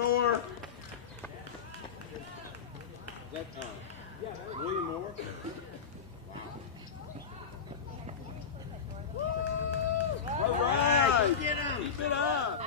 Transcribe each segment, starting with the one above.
Moore. That, uh, William Moore? All right. Keep it up.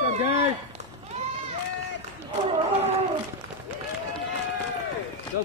Good guys. Go,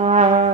Oh. Uh...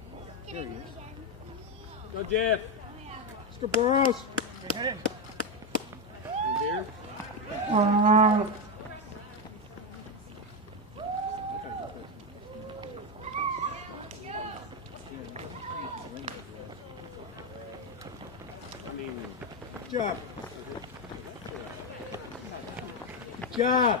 Good job.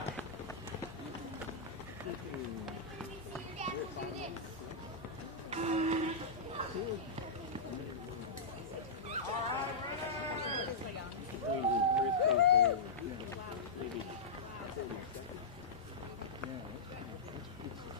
between Chris and maybe Yeah, it's,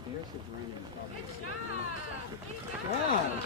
it's, it's raining probably. Good job.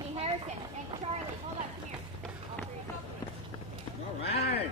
Hey Harrison, and Charlie, hold up here. All three of you. All right.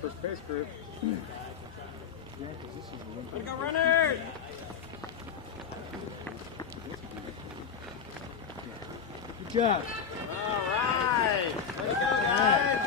First base group. Yeah, 'cause this is the one. Way to go, runners. Good job. All right. Way to go, guys.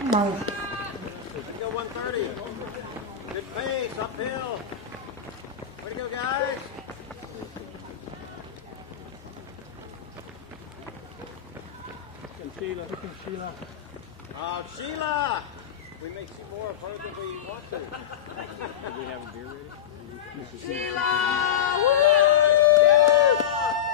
Good job.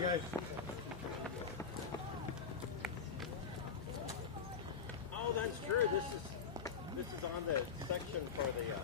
Guys. Oh, that's true. This is this is on the section for the uh,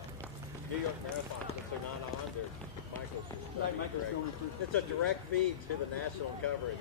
New York Marathon. Since they're not on, there. Michael's. Like Michael's going for it's a direct feed to the national coverage.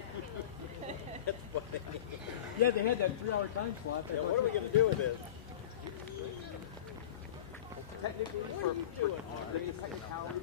that's funny. Yeah, they had that three-hour time slot. Yeah, what are we going to do with this? Technically, for, for, for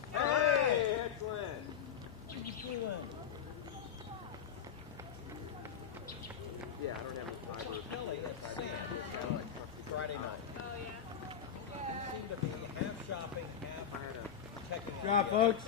Come folks.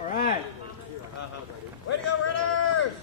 All right. Way to go, Runners!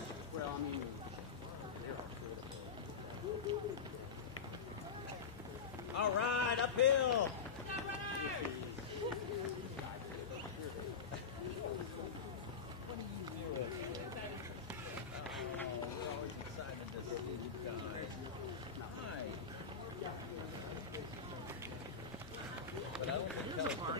All right, uphill.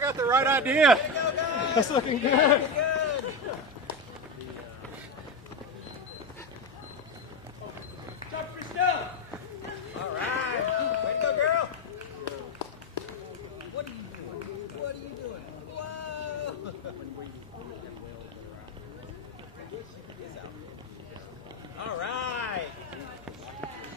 I got the right idea. That's looking good.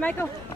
Michael.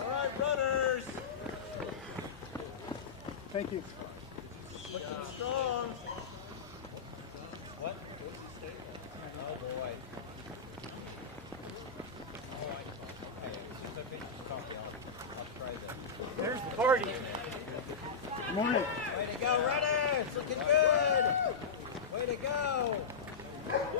All right, brothers. Thank you.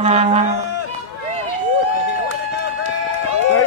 Thank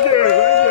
you, thank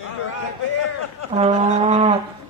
All right, beer.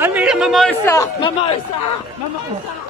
I need a mimosa! Mimosa! Mimosa!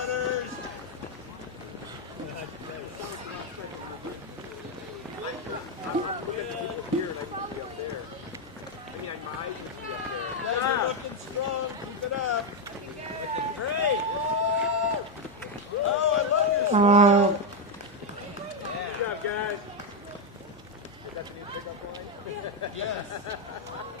Yes.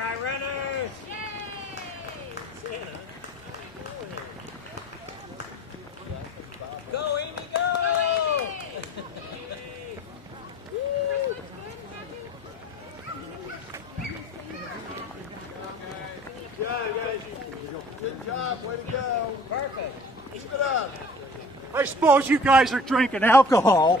I suppose you guys are drinking alcohol.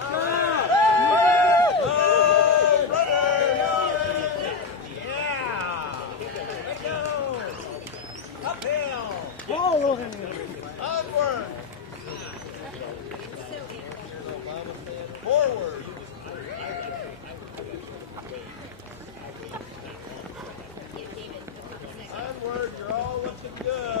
Yeah.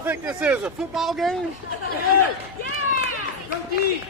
Y'all think this is? A football game? Yeah Go deep.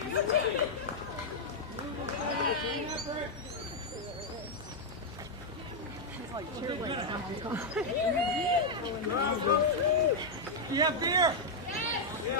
Do you have beer?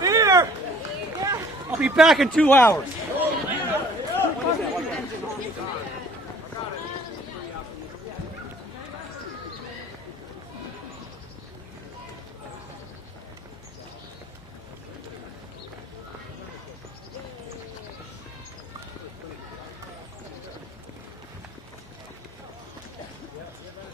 Beer! I'll be back in two hours.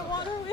To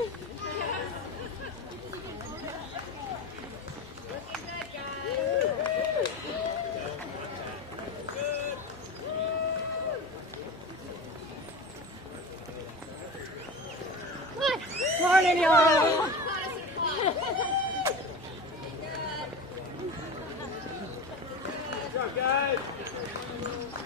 job, guys.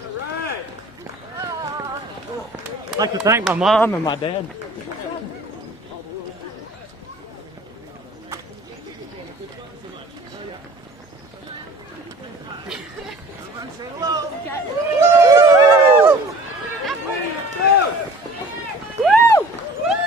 All right. I'd like to thank my mom and my dad. Woo! Woo!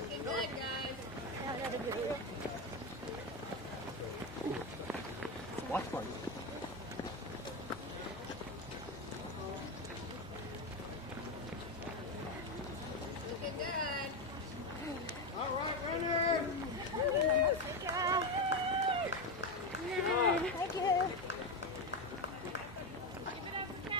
Looking good, guys. Watch party. Looking good. All right, runner. Thank you. Looking good.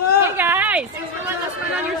Hey guys. Thanks for letting us run on your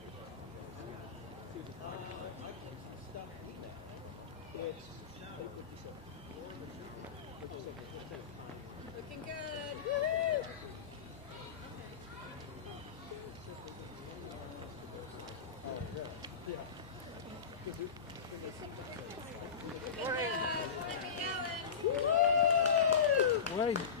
Where?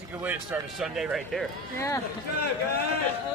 That's a good way to start a Sunday right there. Yeah. Good good.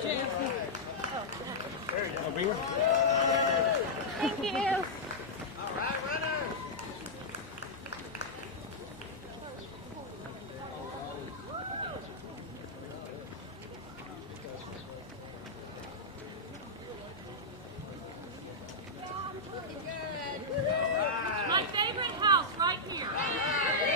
OJ. Oh, there you go. Thank you.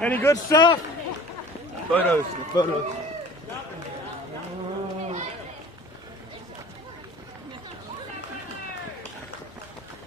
Any good stuff? Photos, photos.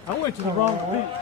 I went to the wrong beach.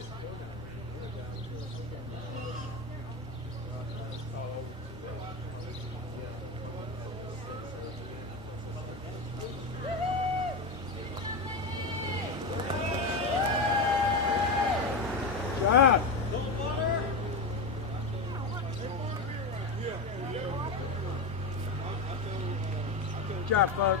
God, Father,